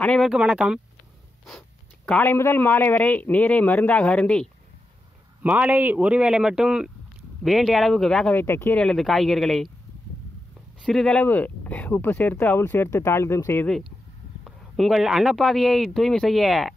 அனைவருக்கும் வணக்கம். காலை முதல் மாலை வரை நீரை மருந்தாக அருந்தி மாலை ஒருவேளை மட்டும் வேண்டிய அளவுக்கு வேக வைத்த கீரை அல்லது காய்கறிகளை சிறிதளவு உப்பு சேர்த்து அவுள் சேர்த்து தாளிதம் செய்து உங்கள் அன்னப்பாதையை தூய்மை செய்ய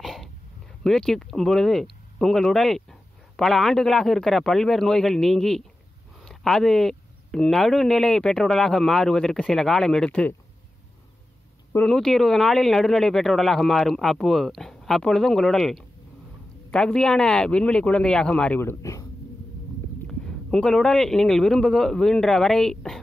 முயற்சிக்கும் பொழுது உங்கள் உடல் பல ஆண்டுகளாக இருக்கிற பல்வேறு நோய்கள் நீங்கி அது நடுநிலை பெற்ற உடலாக மாறுவதற்கு சில காலம் எடுத்து ஒரு நூற்றி இருபது நாளில் நடுநிலை பெற்ற உடலாக மாறும். அப்போ அப்பொழுது உங்கள் உடல் தகுதியான விண்வெளி குழந்தையாக மாறிவிடும். உங்கள் உடல் நீங்கள் விரும்புகின்ற வரை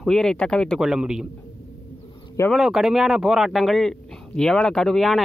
உயிரை தக்க வைத்துக் கொள்ள முடியும். எவ்வளவு கடுமையான போராட்டங்கள் எவ்வளோ கடுமையான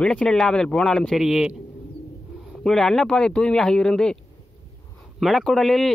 விளைச்சல் இல்லாமல் போனாலும் சரியே உங்களுடைய அன்னப்பாதை தூய்மையாக இருந்து மலக்குடலில்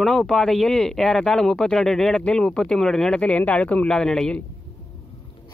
உணவு பாதையில் ஏறத்தாழ முப்பத்தி ரெண்டு நீளத்தில் முப்பத்தி மூணு நீளத்தில் எந்த அழுக்கும் இல்லாத நிலையில்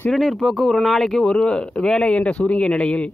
சிறுநீர் போக்கு ஒரு நாளைக்கு ஒரு வேலை என்ற சுருங்கிய நிலையில்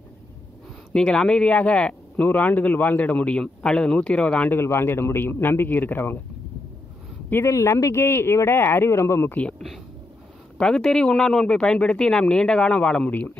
நீங்கள் அமைதியாக நூறு ஆண்டுகள் வாழ்ந்திட முடியும் அல்லது நூற்றி இருபது ஆண்டுகள் வாழ்ந்திட முடியும் நம்பிக்கை இருக்கிறவங்க. இதில் நம்பிக்கையை விட அறிவு ரொம்ப முக்கியம். பகுத்தறி உண்ணா நோன்பை பயன்படுத்தி நாம் நீண்ட காலம் வாழ முடியும்.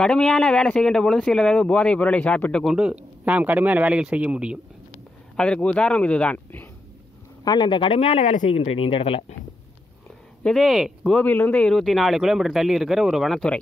கடுமையான வேலை செய்கின்ற பொழுது சிலதாவது போதைப் பொருளை சாப்பிட்டு கொண்டு நாம் கடுமையான வேலைகள் செய்ய முடியும். அதற்கு உதாரணம் இதுதான். ஆனால் இந்த கடுமையான வேலை செய்கின்றேன் இந்த இடத்துல. இது கோபியிலிருந்து இருபத்தி நாலு கிலோமீட்டர் தள்ளி இருக்கிற ஒரு வனத்துறை.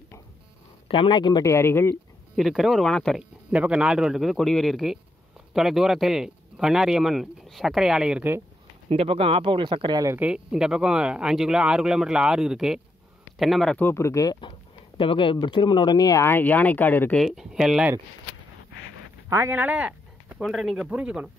கமனாக்கிம்பட்டி அருகில் இருக்கிற ஒரு வனத்துறை. இந்த பக்கம் நாலு ரோடு இருக்குது கொடிவேரி இருக்குது தொலை தூரத்தில் பண்ணாரியம்மன் சர்க்கரை ஆலை இருக்குது இந்த பக்கம் ஆப்பகுள்ள சர்க்கரை ஆலை இருக்குது இந்த பக்கம் அஞ்சு கிலோ ஆறு கிலோமீட்டரில் ஆறு இருக்குது தென்னை மர தோப்பு இருக்குது இந்த பக்கம் இப்படி உடனே யானைக்காடு இருக்குது எல்லாம் இருக்குது ஆகையினால ஒன்றை நீங்கள் புரிஞ்சுக்கணும்.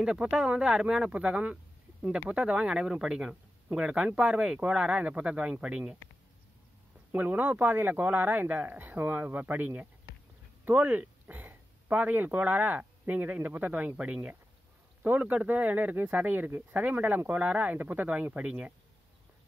இந்த புத்தகம் வந்து அருமையான புத்தகம். இந்த புத்தகத்தை வாங்கி அனைவரும் படிக்கணும். உங்களோட கண் பார்வை கோளாறாக இந்த புத்தகத்தை வாங்கி படிங்க. உங்கள் உணவு பாதையில் கோளாறாக இந்த படிங்க. தோல் பாதையில் கோளாறாக நீங்கள் இந்த புத்தகத்தை வாங்கி படிங்க. தோலுக்கு அடுத்து என்ன இருக்குது சதை இருக்குது சதை மண்டலம் கோளாறாக இந்த புத்தகத்தை வாங்கி படிங்க.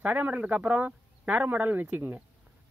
சதை மண்டலத்துக்கு அப்புறம் நரமண்டலம் வச்சுக்கோங்க.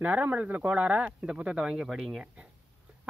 நரமண்டலத்தில் கோளாறாக இந்த புத்தகத்தை வாங்கி படிங்க.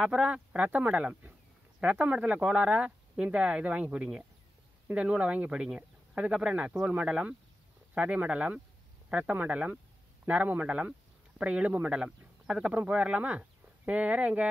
அப்புறம் ரத்த மண்டலம் ரத்த மண்டலத்தில் கோளாறாக இந்த இதை வாங்கி படிங்க. இந்த நூலை வாங்கி படிங்க. அதுக்கப்புறம் என்ன? தோல் மண்டலம் சதை மண்டலம் ரத்த மண்டலம் நரம்பு மண்டலம் அப்புறம் எலும்பு மண்டலம். அதுக்கப்புறம் போயிடலாமா நேராக எங்கே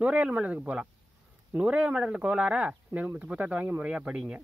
நுரையல் மண்டலத்துக்கு போகலாம் நுரையல் மண்டலத்துக்கு கோளாரா இந்த புத்தகத்தை வாங்கி முறையாக படிங்க.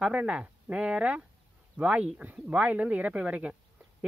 அப்புறம் என்ன? நேராக வாய் வாயிலேருந்து இறப்பை வரைக்கும்.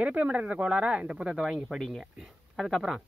இறப்பை மண்டலத்தில் கோளாரா இந்த புத்தகத்தை வாங்கி படிங்க. அதுக்கப்புறம்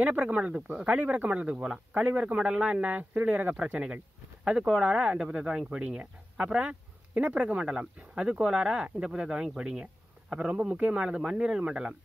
இனப்பெருக்க மண்டலத்துக்கு போ கழிவிறக்க மண்டலத்துக்கு போகலாம் கழிவிறக்க மண்டலம்னா என்ன? சிறுநீரக பிரச்சனைகள். அது கோளாரா இந்த புத்தகத்தை வாங்கி படிங்க. அப்புறம் இனப்பெருக்க மண்டலம். அது கோளாராக இந்த புத்தகத்தை வாங்கி படிங்க. அப்புறம் ரொம்ப முக்கியமானது மண்ணீரல் மண்டலம்.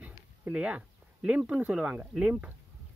இல்லையா? லிம்ப்னு சொல்லுவாங்க. லிம்ப்.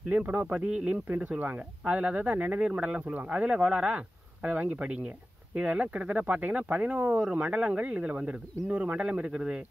லிம்ப்னோ பதி லிம்ப் என்று சொல்லுவாங்க. அதில் அதை தான் நிணநீர் மண்டலம் சொல்லுவாங்க. அதில் கோளாரா அதை வாங்கி படிங்க. இதெல்லாம் கிட்டத்தட்ட பார்த்தீங்கன்னா பதினோரு மண்டலங்கள் இதில் வந்துடுது இன்னொரு மண்டலம் இருக்கிறது.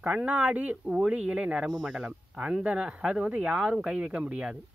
கண்ணாடி ஒளி இலை நரம்பு மண்டலம். அந்த ந- அது வந்து யாரும் கை வைக்க முடியாது.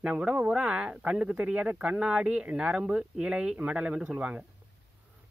நம்ம உடம்பு பூரா கண்ணுக்கு தெரியாத கண்ணாடி நரம்பு இலை மண்டலம் என்று சொல்லுவாங்க.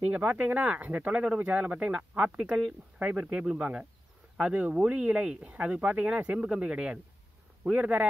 நீங்கள் பார்த்தீங்கன்னா இந்த தொலைத்தொடர்பு சாதனம் பார்த்தீங்கன்னா ஆப்டிக்கல் ஃபைபர் கேபிள்பாங்க அது ஒளி இலை அது பார்த்தீங்கன்னா செம்பு கம்பி கிடையாது. உயர்தர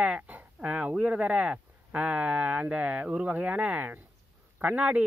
உயர்தர அந்த ஒரு வகையான கண்ணாடி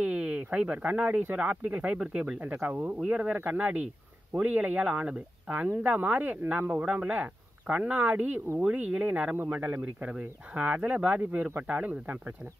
ஃபைபர் கண்ணாடி சொல்ற ஆப்டிக்கல் ஃபைபர் கேபிள் அந்த க உயர்தர கண்ணாடி ஒளி இலையால் ஆனது. அந்த மாதிரி நம்ம உடம்புல கண்ணாடி ஒளி இலை நரம்பு மண்டலம் இருக்கிறது. அதில் பாதிப்பு ஏற்பட்டாலும் இதுதான் பிரச்சனை.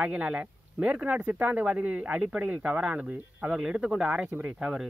ஆகையினால் மேற்கு நாட்டு சித்தாந்தவாதிகள் அடிப்படையில் தவறானது. அவர்கள் எடுத்துக்கொண்ட ஆராய்ச்சி முறை தவறு.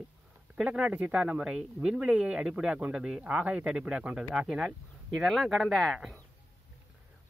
கிழக்கு நாட்டு சித்தாந்த முறை விண்வெளியை அடிப்படையாக கொண்டது ஆகாயத்தை அடிப்படையாக கொண்டது. ஆகையினால் இதெல்லாம் கடந்த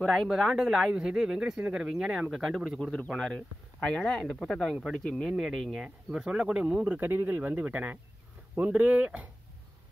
ஒரு ஐம்பது ஆண்டுகள் ஆய்வு செய்து வெங்கடேசனுங்கிற விஞ்ஞானி நமக்கு கண்டுபிடிச்சி கொடுத்துட்டு போனார். அதனால் இந்த புத்தகத்தை அவங்க படித்து மேன்மையடையுங்க இவர் சொல்லக்கூடிய மூன்று கருவிகள் வந்துவிட்டன. ஒன்று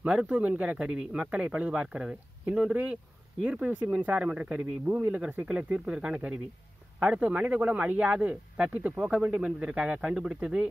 மருத்துவம் என்கிற கருவி மக்களை பழுது பார்க்கிறது. இன்னொன்று ஈர்ப்பு விசை மின்சாரம் என்ற கருவி பூமியில் இருக்கிற சிக்கலை தீர்ப்பதற்கான கருவி. அடுத்து மனிதகுலம் அழியாது தப்பித்து போக வேண்டும் என்பதற்காக கண்டுபிடித்தது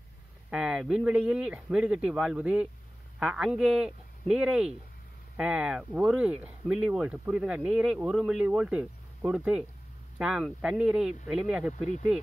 விண்வெளியில் வீடு கட்டி வாழ்வது. அங்கே நீரை ஒரு மில்லி வோல்ட் புரியுதுங்க? நீரை ஒரு மில்லி வோல்ட்டு கொடுத்து நாம் தண்ணீரை எளிமையாக பிரித்து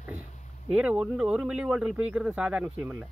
நீரை ஒன்று ஒரு மில்லி வோல்ட்டில் பிரிக்கிறது சாதாரண விஷயம் இல்லை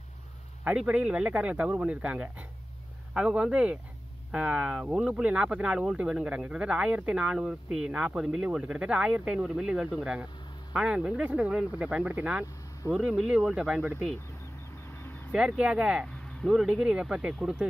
அடிப்படையில் வெள்ளைக்காரர்கள் தவறு பண்ணியிருக்காங்க. அவங்க வந்து ஒன்று புள்ளி நாற்பத்தி நாலு வோல்ட்டு வேணுங்கிறாங்க. கிட்டத்தட்ட ஆயிரத்தி நானூற்றி நாற்பது மில்லி வோல்ட் கிட்டத்தட்ட ஆயிரத்தி ஐநூறு மில்லி வோல்ட்டுங்கிறாங்க ஆனால் வெங்கடேசன் தொழில்நுட்பத்தை பயன்படுத்தி நான் ஒரு மில்லி வோல்ட்டை பயன்படுத்தி செயற்கையாக நூறு டிகிரி வெப்பத்தை கொடுத்து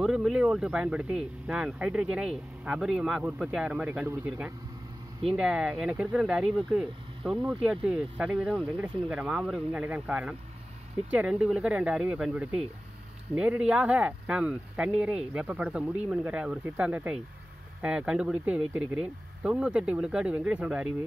ஒரு மில்லி வோல்ட்டு பயன்படுத்தி நான் ஹைட்ரஜனை அபரியமாக உற்பத்தி ஆகிற மாதிரி கண்டுபிடிச்சிருக்கேன். இந்த எனக்கு இருக்கிற இந்த அறிவுக்கு தொண்ணூற்றி எட்டு சதவீதம் வெங்கடேசன்கிற மாபெரும் விஞ்ஞானி தான் காரணம். மிச்ச ரெண்டு விழுக்கடை என்ற அறிவை பயன்படுத்தி நேரடியாக நாம் தண்ணீரை வெப்பப்படுத்த முடியும் என்கிற ஒரு சித்தாந்தத்தை கண்டுபிடித்து வைத்திருக்கிறேன். தொண்ணூத்தெட்டு விழுக்காடு வெங்கடேசனோட அறிவு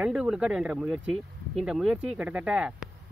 ரெண்டு விழுக்காடு என்ற முயற்சி. இந்த முயற்சி கிட்டத்தட்ட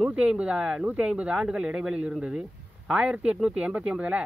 நூற்றி ஐம்பது நூற்றி ஐம்பது ஆண்டுகள் இடைவெளியில் இருந்தது. ஆயிரத்தி எட்நூற்றி எண்பத்தி ஒன்பதில்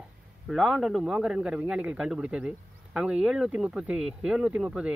லாண்ட் அண்டு மோங்கர் என்கிற விஞ்ஞானிகள் கண்டுபிடித்தது. அவங்க எழுநூற்றி முப்பத்தி எழுநூற்றி முப்பது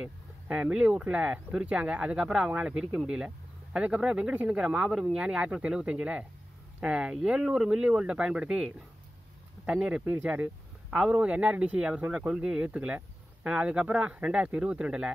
மில்லி ஊட்டில் பிரித்தாங்க அதுக்கப்புறம் அவங்களால பிரிக்க முடியல. அதுக்கப்புறம் வெங்கடேசனுங்கிற மாபெரும் விஞ்ஞானி ஆயிரத்தி தொள்ளாயிரத்தி எழுபத்தஞ்சில் எழுநூறு மில்லி வோல்ட்டை பயன்படுத்தி தண்ணீரை பிரித்தார் அவரும் என்ஆர்டிசி அவர் சொல்கிற கொள்கையை ஏற்றுக்கல அதுக்கப்புறம் ரெண்டாயிரத்தி இருபத்தி ரெண்டில்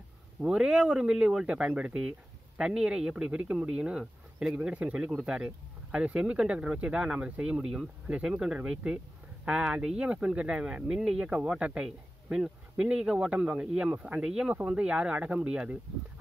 ஒரே ஒரு மில்லி வோல்ட்டை பயன்படுத்தி தண்ணீரை எப்படி பிரிக்க முடியும்னு எனக்கு வெங்கடேசன் சொல்லி கொடுத்தாரு. அது செமிகண்டக்டர் வச்சு தான் நம்ம அதை செய்ய முடியும். அந்த செமிகண்டக்டர் வைத்து அந்த இஎம்எஃப் என்கின்ற மின் இயக்க ஓட்டத்தை மின் மின் இயக்க ஓட்டம்பாங்க இஎம்எஃப் அந்த இஎம்எஃப் வந்து யாரும் அடக்க முடியாது.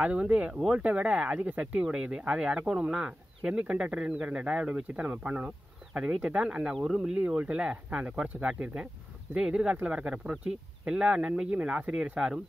அது வந்து வோல்ட்டை விட அதிக சக்தி உடையது. அதை அடக்கணும்னா செமிகண்டக்டர் என்கிற அந்த டயோடை வச்சு தான் நம்ம பண்ணணும். அதை வைத்து தான் அந்த ஒரு மில்லி வோல்ட்டில் நான் அதை குறைச்சி காட்டியிருக்கேன். இதே எதிர்காலத்தில் வரக்கிற புரட்சி எல்லா நன்மையும் என் ஆசிரியர் சாரும்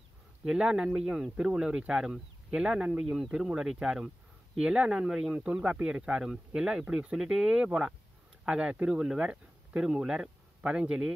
எல்லா நன்மையும் திருவள்ளுவரை சாரும். எல்லா நன்மையும் திருமூலரை சாரும். எல்லா நன்மையும் தொல்காப்பியரை சாரும். எல்லாம் இப்படி சொல்லிகிட்டே போகலாம் ஆக திருவள்ளுவர் திருமூலர் பதஞ்சலி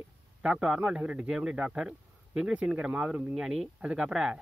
டாக்டர் அர்னால்ட் ஹெக்ரட் ஜெர்மனி டாக்டர் வெங்கடேஷ் என்கிற மாபெரும் விஞ்ஞானி அதுக்கப்புறம்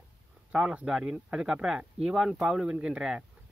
சார்லஸ் டார்வின் அதுக்கப்புறம் ஈவான் பாவ்லு என்கின்ற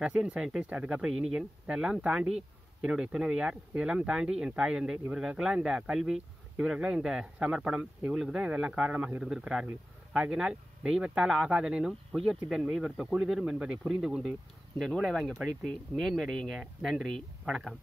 ரஷ்யன் சயின்டிஸ்ட் அதுக்கப்புறம் இனியன். இதெல்லாம் தாண்டி என்னுடைய துணைவியார் இதெல்லாம் தாண்டி என் தாய் தந்தை. இவர்களுக்கெல்லாம் இந்த கல்வி இவர்களுக்கெல்லாம் இந்த சமர்ப்பணம் இவர்களுக்கு தான் இதெல்லாம் காரணமாக இருந்திருக்கிறார்கள். ஆகினால் தெய்வத்தால் ஆகாதெனினும் முயற்சி தன் மெய்வர்த்த கூலிதரும் என்பதை புரிந்து கொண்டு இந்த நூலை வாங்கி படித்து மேன்மேடையுங்க. நன்றி. வணக்கம்.